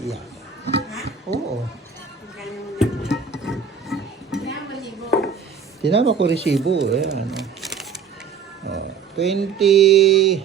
Yeah. Oo. Tinama ko resibo. Eh, ano. Uh, 29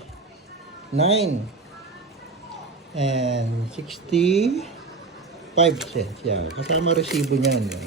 and 65 cents. Yeah. Kasama resibo niyan. eh.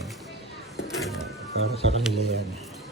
Uh, para sa kanila yan.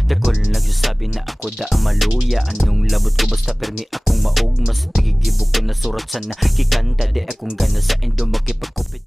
Dakol nagsasabi na ako da ang maluya Anong labot ko basta permi akong maog Mas tigigibo ko na surat sa nakikanta Di akong gana sa endo makipagkupit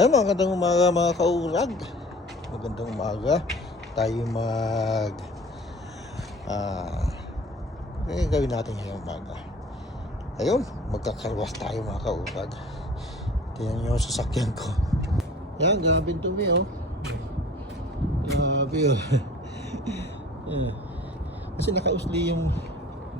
Ay, magandang umaga mga kaurag. Magandang umaga. Tayo mag... Ah... eh, gawin natin ngayong umaga. Ayun, magkakarwas tayo mga kaurag. Tingnan nyo sasakyan ko. Yan, grabe ito mi oh. Grabe oh. Eh, kasi nakausli yung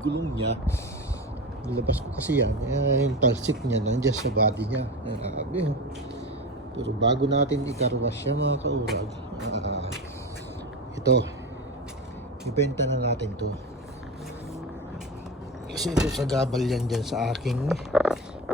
gulong niya. Nilabas ko kasi yan. Eh, yung talsik niya nandiyan sa body niya. Grabe oh. Pero bago natin ikarwas siya mga kaurag, ah, ito, ibenta na natin to. Kasi ito sa gabal yan dyan sa aking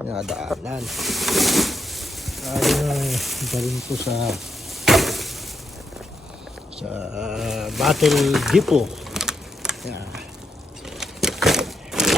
nadaanan. Ayaw balin ko sa sa battle depot. Yan.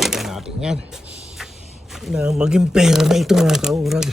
Ito natin yan. Na maging pera na ito mga kaurag.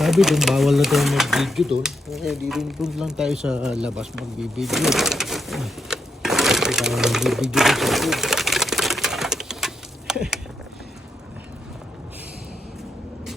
Sabi doon, bawal na tayo mag-video doon. Kaya di rin doon lang tayo sa labas mag-video. Tayo mag-video doon sa loob.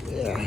yeah.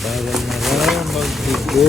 Bawal na lang mag-video.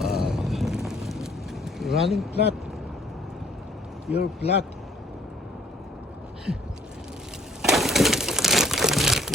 Wow. Running flat. You're flat.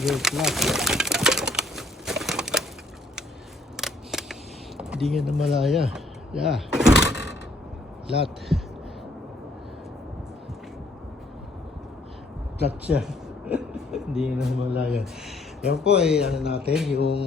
You're flat. Hindi nga na malaya. Yeah. Flat. Flat siya. Hindi nga na malaya. Yan po eh, ano natin, yung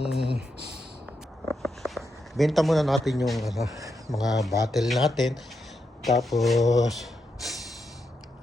benta muna natin yung ano, mga bottle natin. Tapos,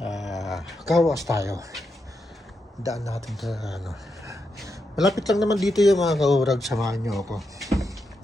ah, kawas tayo. Daan natin sa ano. Malapit lang naman dito yung mga kaurag. Samahan nyo ako.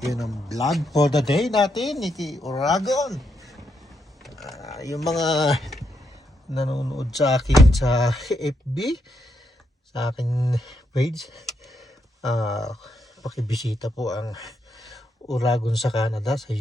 Yun ang vlog for the day natin. Niki Oragon. Ah, yung mga nanonood sa akin sa FB, sa akin page, ah, pakibisita po ang Oragon sa Canada sa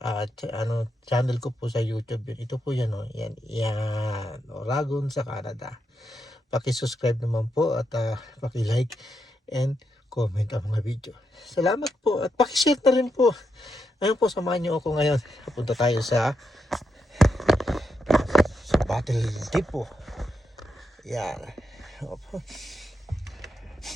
yu- at ano channel ko po sa YouTube yun. Ito po yan oh. Yan, yan. Oragon sa Canada. Paki-subscribe naman po at ah, paki-like and comment ang mga video. Salamat po at paki-share na rin po. Ngayon po samahan niyo ako ngayon. Punta tayo sa sa Battle Depot. Yan. Opo.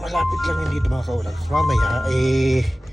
Malapit lang yun dito mga kaulag. Mamaya eh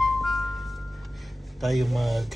tayo mag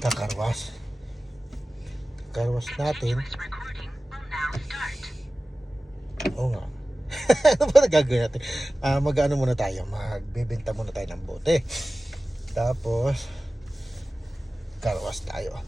kakarwas. Kakarwas natin. Oo nga. ano ba na gagawin natin? Ah, mag-ano muna tayo? Magbebenta muna tayo ng bote. Tapos, karwas tayo.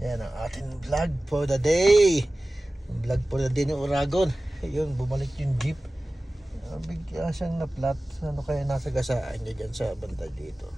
Yan ang ating vlog for the day. Vlog for the day ng Oragon. Ayun, bumalik yung jeep. Bigla siyang na-flat. Ano kaya nasa gasaan niya dyan sa banda dito.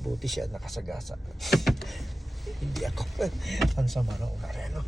Buti siya nakasagasa. Hindi ako. Ang sama ng ugali, no?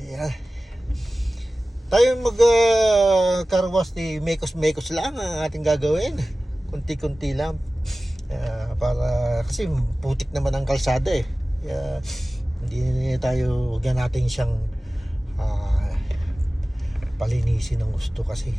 Ayan. Tayo mag uh, karwas ni Mekos Mekos lang ang ating gagawin. Kunti-kunti lang. Ah, para kasi putik naman ang kalsada eh. Kaya hindi tayo wag na natin siyang ah, palinisin ng gusto kasi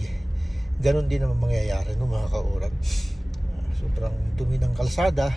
ganun din naman mangyayari no mga kaurag. Ah, sobrang dumi ng kalsada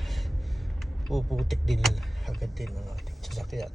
puputik din agad din ng ating sasakyan.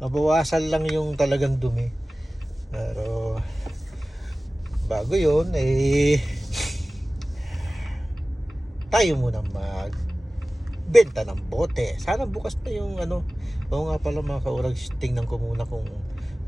Mabawasan lang yung talagang dumi. Pero bago yun, eh tayo muna mag benta ng bote. Sana bukas na yung ano. Oo nga pala mga kaurag, tingnan ko muna kung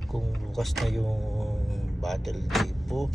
kung bukas na yung battle depot.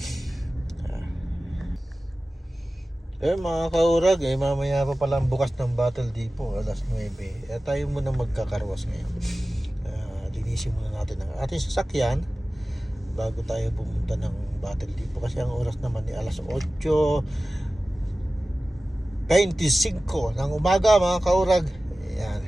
Eh mga kaurag, eh mamaya pa pala ang bukas ng battle depot, alas 9. Eh tayo muna magkakarwas ngayon. Ah, linisin muna natin ang ating sasakyan bago tayo pumunta ng Battle Depot kasi ang oras naman ni alas 8 25 ng umaga mga kaurag. Yan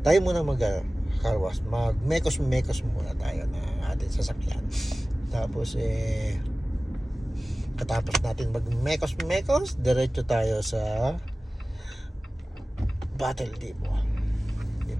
tayo muna mag uh, karwas mag mekos mekos muna tayo na ating sasakyan. Tapos eh katapos natin mag mekos diretso tayo sa Battle Depot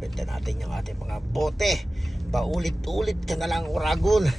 ibenta natin yung ating mga bote. Paulit-ulit ka na lang uragon.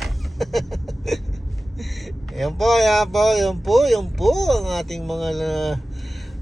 Yan po yan po yan po yan po ang ating mga na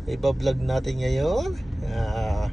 ibablog natin ngayon. Ah,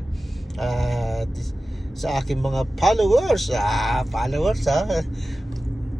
at sa aking mga followers. Ah followers ha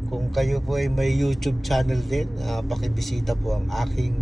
kung kayo po ay may YouTube channel din ah, pakibisita po ang aking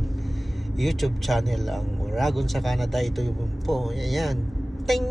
YouTube channel ang Uragon sa Canada. Ito yung po yan ting!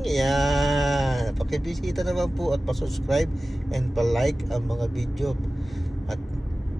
Yan pakibisita naman po at pa-subscribe and pa-like ang mga video. At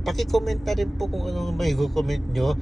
paki-comment na rin po kung anong may comment nyo.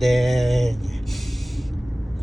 Then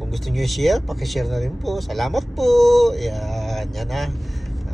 kung gusto nyo i-share paki-share na rin po. Salamat po. Yan yan na.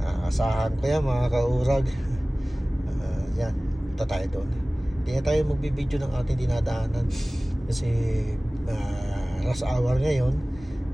Ah, asahan ko yan mga kaurag punta tayo doon. Hindi tayo magbibideo ng ating dinadaanan. Kasi uh, rush hour ngayon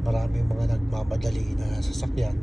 maraming mga nagmamadali na sasakyan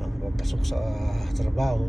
uh, papasok sa trabaho.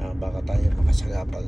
Ah, baka tayo makasagapal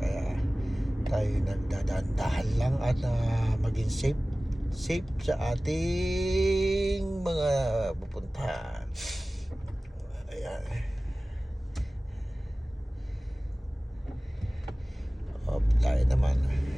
kaya tayo nagdadahan lang at ah, maging safe safe sa ating mga pupuntahan. Ayan tayo naman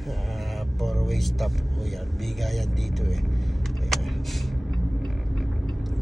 uh, four way stop po yan bigayan dito eh ayan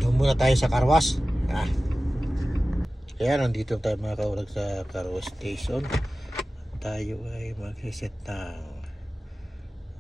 doon muna tayo sa karwas ah. Kaya nandito tayo mga kaurag sa Carwash Station. Tayo ay mag-reset ng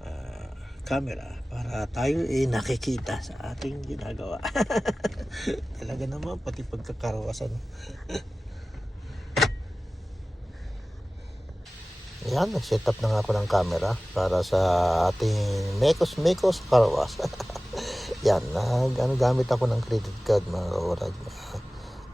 ah, camera para tayo ay nakikita sa ating ginagawa. Talaga naman pati pagkakarwasan. Ayan, nag-set up na nga ako ng camera para sa ating Mekos Mekos Carwash. Yan, nag, ano, gamit ako ng credit card mga kaurag.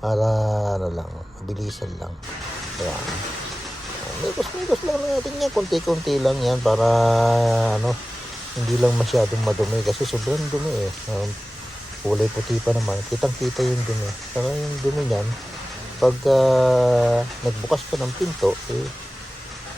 Para ano lang, mabilisan lang. Ayan. Mekos-mekos lang natin yan. Kunti-kunti lang yan para ano, hindi lang masyadong madumi kasi sobrang dumi eh. Um, kulay puti pa naman. Kitang-kita yung dumi. Saka yung dumi niyan, pag ah, nagbukas ka ng pinto, eh,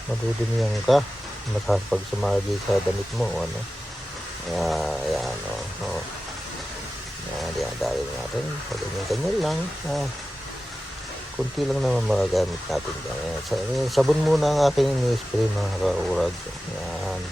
madudumihan ka. Masas pag sumagi sa damit mo, o ano. Ayan, ayan, oh, oh. Yan, yan, dahil natin. Ganyan-ganyan lang. Ah, kunti lang naman magagamit natin dyan. Ayan, sa, sabon muna ang aking ini-spray mga kaurag. Yan.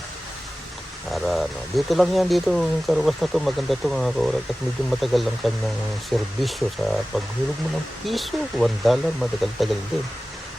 Para ano. Dito lang yan, dito yung karuwas na to. Maganda to mga kaurag. At medyo matagal lang kanyang serbisyo sa paghulog mo ng piso. One dollar, matagal-tagal din.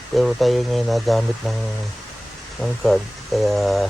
Pero tayo ngayon nagamit ng ng card. Kaya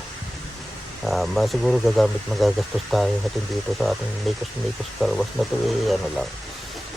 Ah, uh, siguro gagamit magagastos tayo natin dito sa ating Makers Makers Car Wash na to eh, ano lang,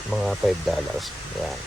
mga 5 dollars. Yan.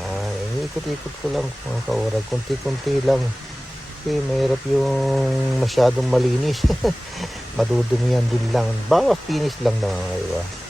Ah, iniikot-ikot ko lang mga kaurag, kunti-kunti lang. Kasi mahirap yung masyadong malinis. Madudumihan din lang. Bawas finish lang naman, di ba?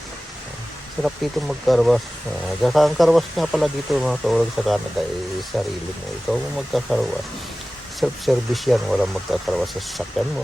Sarap dito magkarwas. Ah, gaka ang karwas nga pala dito mga kaurag sa Canada eh, sarili mo. Ikaw mo magkakarwas self-service yan. Walang magkakarwas sa sasakyan mo.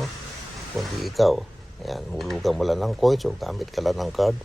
Kundi ikaw. Ayan, hulugan mo lang ng coins o gamit ka lang ng card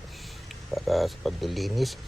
para sa paglilinis.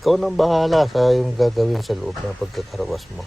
Ikaw nang bahala sa yung gagawin sa loob ng pagkakarwas mo.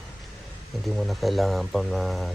Hindi mo na kailangan pa na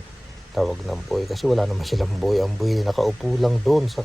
tawag ng boy kasi wala naman silang boy. Ang boy nakaupo lang doon sa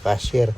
cashier.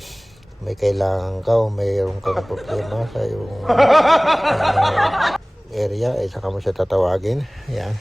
May kailangan ka o mayroon kang problema sa yung uh, area, eh saka mo siya tatawagin. Ayan.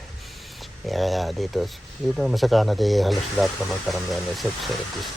Kaya dito, dito naman sa Canada, eh, halos lahat naman karamihan ay self-service.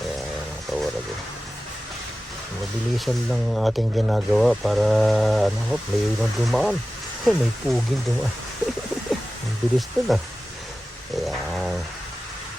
Kaya yan ang kawarag. eh. Mabilisan lang ang ating ginagawa para ano, hop, may unang dumaan. may puging dumaan. ang bilis na na. Kaya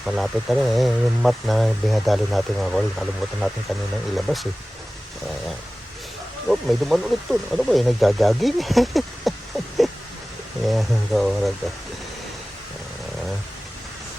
malapit na rin eh. Yung mat na binadali natin mga kawarag. Kalimutan natin kaninang ilabas eh. Kaya yan. Oh, may dumaan ulit to. Ano ba eh, nagja-jogging? Ayan, kaurag. Uh,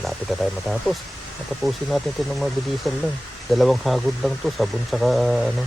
lapit na tayo matapos. Matapusin natin ito ng mabilisan lang. Dalawang hagod lang to sabon saka ano,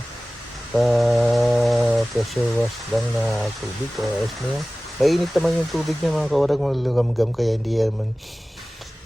pa pressure wash lang na tubig o ayos na yan. Mainit naman yung tubig niya mga kaurag, malugamgam kaya hindi naman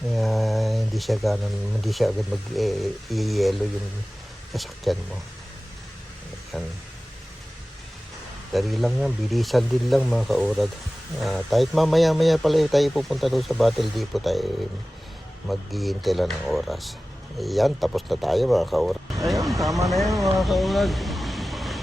uh, hindi siya ganun, hindi siya agad mag eh, yung sasakyan mo. Yan. Dali lang yan, bilisan din lang mga kaurag. Ah, kahit mamaya-maya pala eh, tayo pupunta doon sa Battle Depot tayo maghihintay lang ng oras. Ayan, tapos na tayo mga kaurag. Ayun, tama na yun mga kaurag.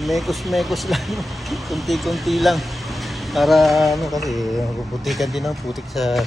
Mekos-mekos lang. Kunti-kunti lang. Para ano kasi, putikan din ang putik sa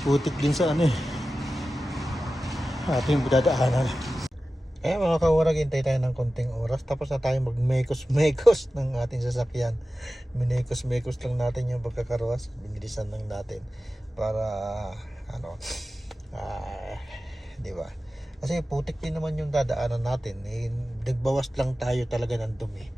putik din sa ano eh. Ating dadaanan. Eh mga kaurag, hintay tayo ng konting oras. Tapos na tayo mag-mekos-mekos ng ating sasakyan. Minekos-mekos lang natin yung pagkakaroas. Binilisan lang natin. Para ano, ah, di ba? Kasi putik din naman yung dadaanan natin. Eh, nagbawas lang tayo talaga ng dumi.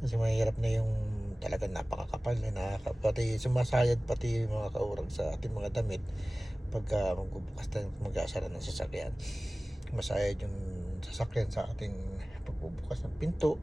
Kasi mahirap na yung talaga napakakapal na pati sumasayad pati mga kaurag sa ating mga damit pagka magbubukas tayo mag-aasara ng sasakyan. Masayad yung sasakyan sa ating pagbubukas ng pinto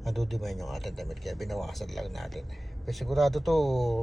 nadudumayan yung ating damit kaya binawasan lang natin. Pero sigurado to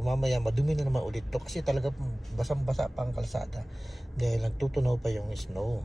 mamaya madumi na naman ulit to kasi talaga basang basa pa ang kalsada. Dahil nagtutunaw pa yung snow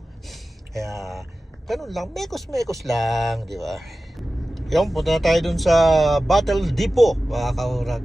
kaya ganun lang mekos mekos lang di ba yung punta na tayo dun sa Battle Depot mga kaurag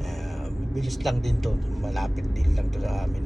Ah, bilis lang din to malapit din lang to sa amin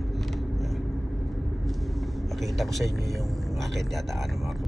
Ah, Nakita ko sa inyo yung akin dadaan mga ko.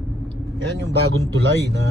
Yan yung bagong tulay na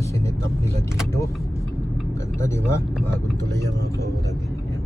sinet up nila dito. Ganda di ba? Bagong tulay yung mga kaurag. Yan.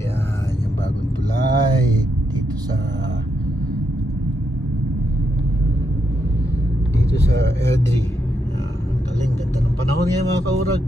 Yan yung bagong tulay dito sa dito sa Erdri. Yan, ang galing ganda ng panahon ngayon mga kaurag.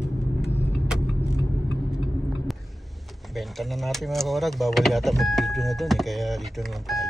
Benta na natin mga kaurag. Bawal yata mag-video na doon eh. Kaya dito na lang tayo.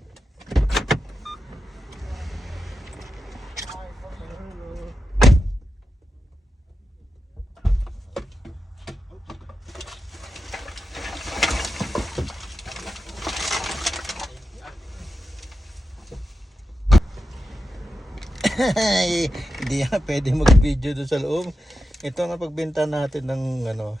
Hindi na pwede mag-video doon sa loob. Ito ang pagbenta natin ng ano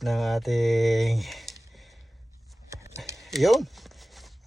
ng ating yun.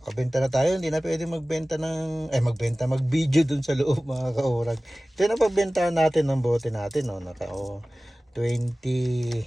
Nakabenta na tayo, hindi na pwede magbenta ng eh magbenta mag-video doon sa loob mga kaurag. Ito na pagbenta natin ng bote natin no, naka oh, 20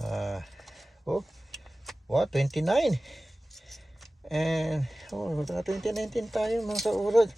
ah oh wow 29 and oh naka 2019 tayo mga kaurag.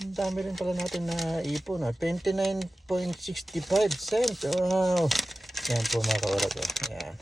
Ang dami rin pala natin na ipon na 29.65 cents. Wow. Yan po mga kaurag. Oh. Yan.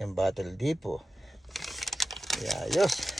Yung battle depot. Ayos.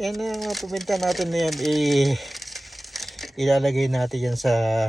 Yan mga pabenta natin na yan. I, ilalagay natin yan sa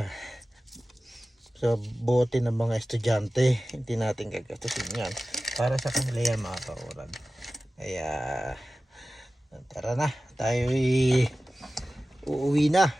sa bote ng mga estudyante. Hindi natin gagastusin yan. Para sa kanila yan mga kaurag. Kaya tara na. Tayo i uuwi na.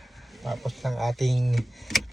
Tapos ng ating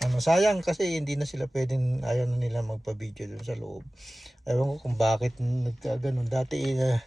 ano sayang kasi hindi na sila pwedeng ayaw na nila magpa-video dun sa loob. Ewan ko kung bakit nagkaganon. Dati eh,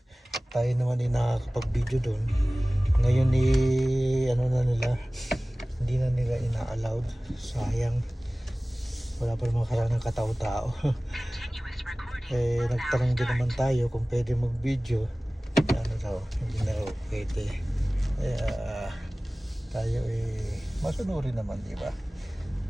tayo naman eh nakakapag-video doon. Ngayon eh ano na nila hindi na nila ina-allowed. Sayang. Wala pa naman karanang katao-tao. eh nagtanong din naman tayo kung pwede mag-video. Ano daw, hindi na raw pwede. Kaya tayo eh masunurin naman, di ba?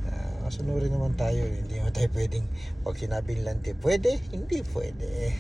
Ah, masunurin naman tayo, hindi naman tayo pwedeng pag sinabing lang, di pwede, hindi pwede.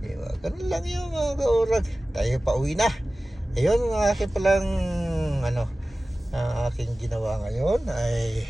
Di ba? Ganun lang yung mga kaurag. Tayo pa uwi na. Ayun, ang aking palang ano, ang aking ginawa ngayon ay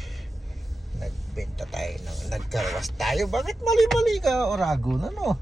nagbenta tayo ng nagkarwas tayo. Bakit mali-mali ka, Oragon? Ano?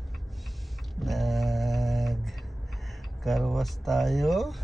Nagkarwas tayo.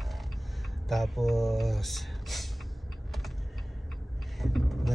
Tapos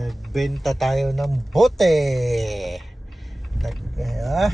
nagbenta tayo ng bote. Nag ah.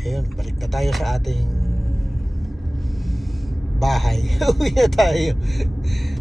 Ayun, balik na tayo sa ating bahay. Uwi na tayo.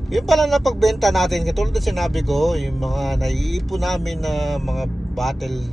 Yung pala na pagbenta natin, katulad ng sinabi ko, yung mga naiipon namin na mga battle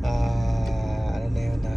ah ano na yun na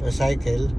recycle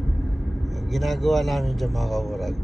ginagawa namin dyan mga kaurag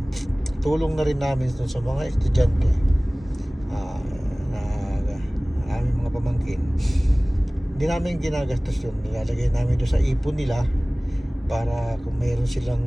tulong na rin namin dun sa mga estudyante ah na aming mga pamangkin. Hindi namin ginagastos yun. Nilalagay namin doon sa ipon nila para kung mayroon silang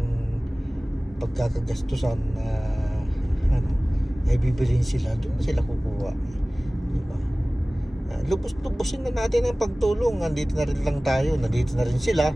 pagkakagastusan na ano, ay bibilhin sila, doon sila kukuha. Diba? Uh, lubos-lubosin na natin ang pagtulong. Nandito na rin lang tayo, nandito na rin sila.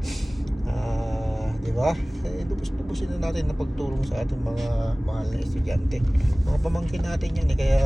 Ah, di ba? Lubos-lubosin na natin ang pagtulong sa ating mga mahal na estudyante. Mga pamangkin natin yan eh, kaya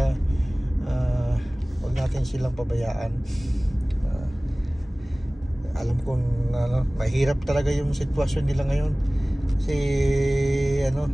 ah, huwag natin silang pabayaan. Ah, alam kong ano, mahirap talaga yung sitwasyon nila ngayon. Kasi ano,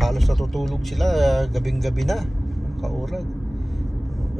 halos natutulog sila ah, gabing-gabi na. Kaurag.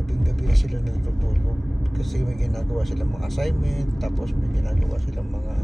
Gabing-gabi na sila natutulog. Kasi may ginagawa silang mga assignment, tapos may ginagawa silang mga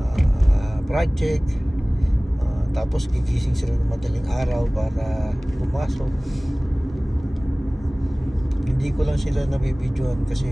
ah, project. Ah, tapos gigising sila ng madaling araw para pumasok. Hindi ko lang sila nabibidyoan kasi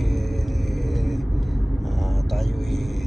ah, tayo eh,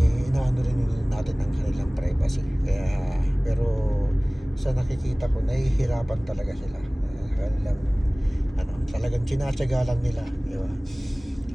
eh inaano rin natin ang kanilang privacy. Kaya pero sa nakikita ko nahihirapan talaga sila. Uh, kanilang ano, talagang sinatsaga lang nila, di ba?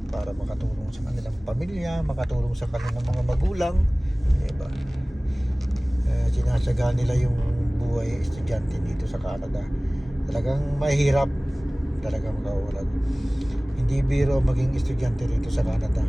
Para makatulong sa kanilang pamilya, makatulong sa kanilang mga magulang, di ba? Uh, sinatsaga nila yung buhay estudyante dito sa Canada. Talagang mahirap talaga makaurag. Hindi biro maging estudyante rito sa Canada.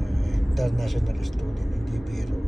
Uh, international student, hindi biro.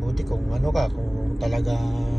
Buti kung ano ka, kung talagang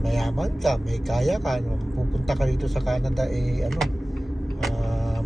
mayaman ka, may kaya ka, ano, pupunta ka dito sa Canada, eh ano,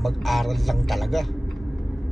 mag-aral lang talaga.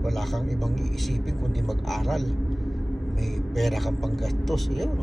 Wala kang ibang iisipin kundi mag-aral. May pera kang panggastos, yun,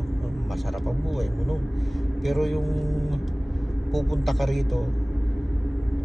masarap ang buhay mo no. Pero yung pupunta ka rito,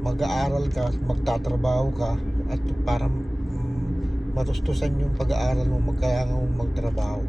mag-aaral ka, magtatrabaho ka, at para mm, matustusan yung pag-aaral mo, magkailangan mo magtrabaho.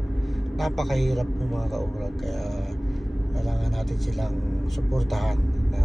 Napakahirap ng mga kaurag, kaya kailangan natin silang suportahan na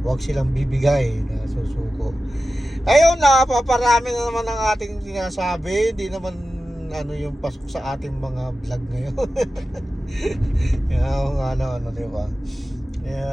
huwag silang bibigay na susuko. Ayun, napaparami na naman ang ating sinasabi. Hindi naman ano yung pasok sa ating mga vlog ngayon. Yung ano, ano, di ba? Kaya,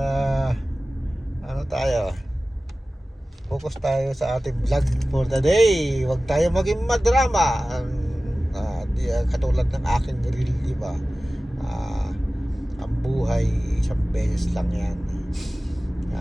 ano tayo? Focus tayo sa ating vlog for the day. Huwag tayo maging madrama. Ah, di, ah, katulad ng aking reel, di ba? Ah, ang buhay isang beses lang yan.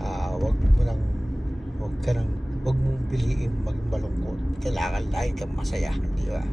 Ah, wag mo nang wag ka nang wag mong piliin maging malungkot. Kailangan lagi kang masaya, di ba?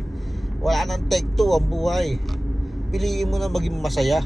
Wala nang take two ang buhay. Piliin mo na maging masaya.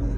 Ah,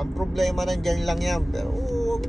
ang problema nandyan lang yan, pero wag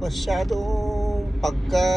masyadong pagka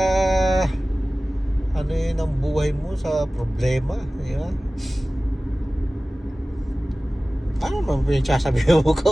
ano yun ang buhay mo sa problema, di ba? Ano naman pinagsasabi mo ka?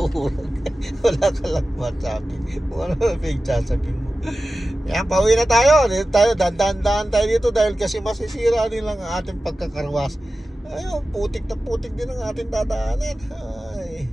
Wala ka lang masabi. Ano naman pinagsasabi mo? Yan, pauwi na tayo. Dito tayo, dandan-dahan tayo dito dahil kasi masisira din lang ang ating pagkakarwas. Ayun, putik na putik din ang ating dadaanan. Ay.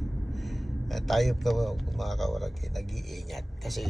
Eh, tayo ka kumakawarag eh, nag-iingat kasi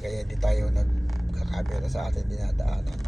kaya di tayo nagkakamera sa ating dinadaanan.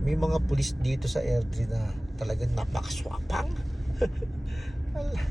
May mga pulis dito sa Airdrie na talagang napakaswapang. Wala.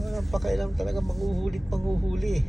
Walang pakailam talaga manghuhulit manghuhuli.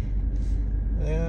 Kaya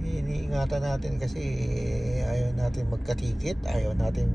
iniingatan natin kasi ayaw natin magkatikit, ayaw natin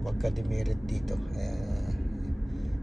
magka-demerit dito. Kaya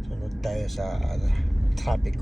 sunod tayo sa ano, traffic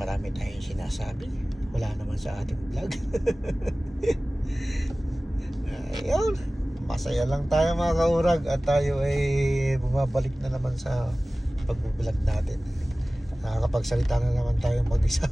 marami tayong sinasabi wala naman sa ating vlog ayun masaya lang tayo mga kaurag at tayo ay bumabalik na naman sa pagbublog natin. Nakakapagsalita na naman tayo mag-isa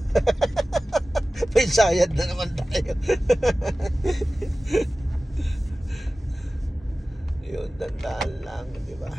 may sayad na naman tayo. Yun dandaan lang di ba?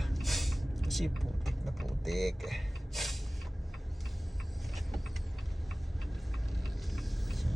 Kasi putik na putik.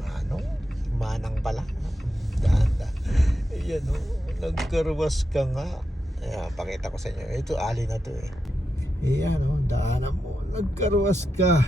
Manong? Manang pala Ayan o Nagkarwas ka nga. Ayan pakita ko sa inyo. Ito ali na to eh. Ayan o Daanan mo. Nagkarwas ka.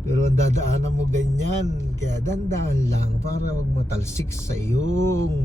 Pero ang dadaanan mo ganyan Kaya dandaan lang Para wag matalsik sa iyong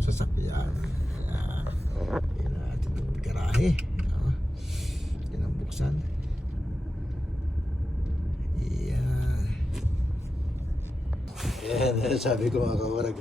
Sasakyan. Ayan. Ayan natin yung garahe. Buksan. Yan. Yan, sabi ko mga kawarag.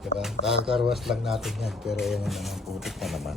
Diba? Kakakarwas lang natin yan. Pero yan na naman, putik na naman.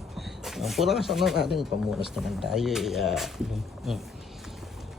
Ang pura ka na natin, pamunas naman tayo. Eh, ah, mm, mm.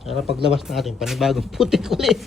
Sana paglabas natin, panibagong putik ulit.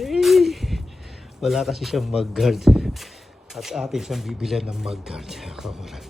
eh, wala kasi siyang mag-guard. At atin siyang bibilan ng mag-guard. Kawarag.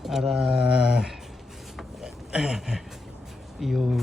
Para yung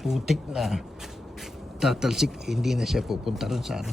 putik na tatalsik, hindi na siya pupunta rin sa ano.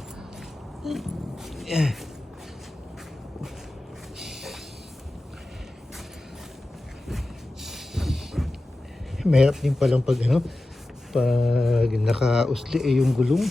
Eh. Mahirap din palang pag ano, pag nakausli eh, yung gulong,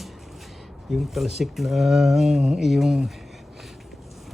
yung talsik ng yung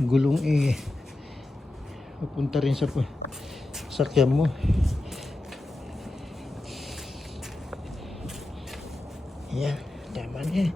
gulong eh pupunta rin sa sakyan mo. Yeah, niya.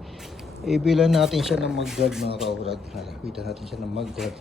Ibilan natin siya ng mag-guard mga kaurag. Halapitan natin siya ng mag-guard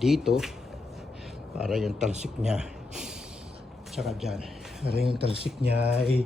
dito para yung talsik niya. Tsaka dyan. Para yung talsik niya ay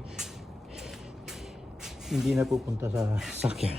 hindi na pupunta sa sakyan.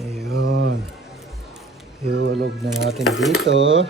Ayun. Iulog na natin dito.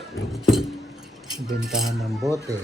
Bentahan ng bote.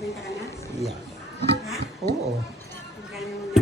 Benta ka na? Yeah. Oo. Magkano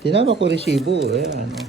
Tinama ko resibo eh, ano.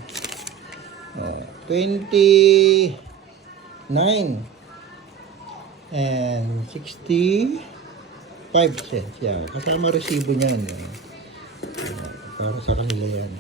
Uh, 29 and 65 cents. Yeah, kasama resibo niyan. Eh. Para sa kanila yan.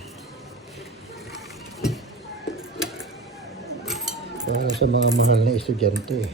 Para sa mga mahal na estudyante.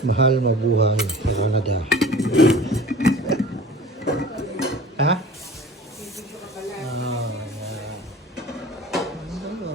Mahal mabuhay sa Canada. ha? Ah, yeah. Ano?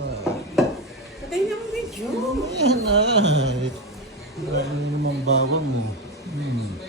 Patay na ang video. Ayan ah. Marami na naman bawang mo. Hmm.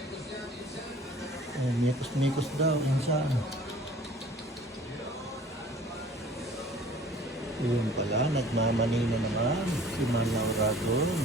Ay, mikos-mikos daw. Yan saan? Yun pala, nagmamani na naman. Si Manaw Ragon.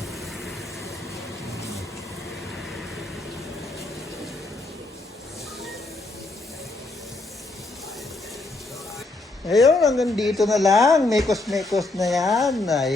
Ayun, hanggang dito na lang. Mekos-mekos na yan. Ay,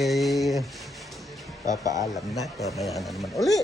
papaalam na. Mamaya na naman uli.